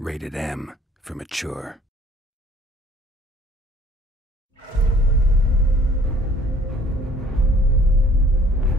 Rated M for mature.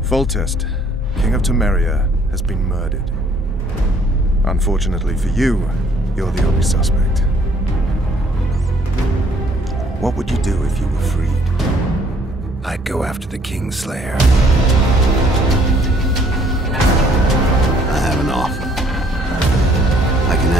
Foltest, King of Temeria, has been murdered. Unfortunately for you, you're the only suspect. What would you do if you were freed? I'd go after the Kingslayer.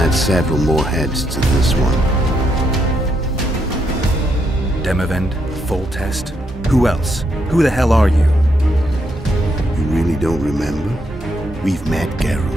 Add several more heads to this one. Demavend, Foltest. Who else? Who the hell are you? You really don't remember? We've met Geralt.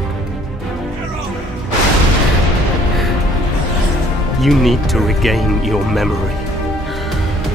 You need to regain your memory.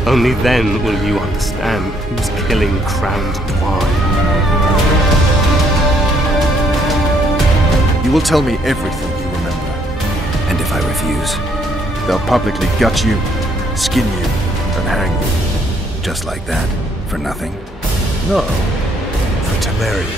Only then will you understand who's killing Crowned Twine. You will tell me everything you remember. And if I refuse? They'll publicly gut you, skin you, and hang you. Just like that? For nothing? No. For Temeria.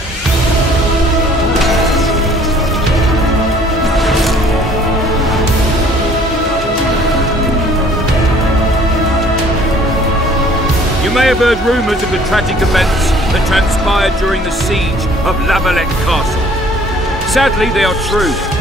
You may have heard rumours of the tragic events that transpired during the siege of La Valette Castle. Sadly, they are true.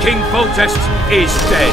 King Foltest is dead.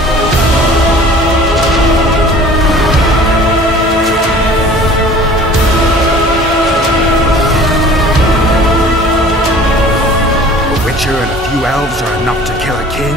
A witcher and a few elves are enough to kill a king?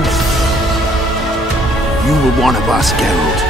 You were one of us, Geralt.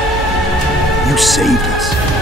You saved us.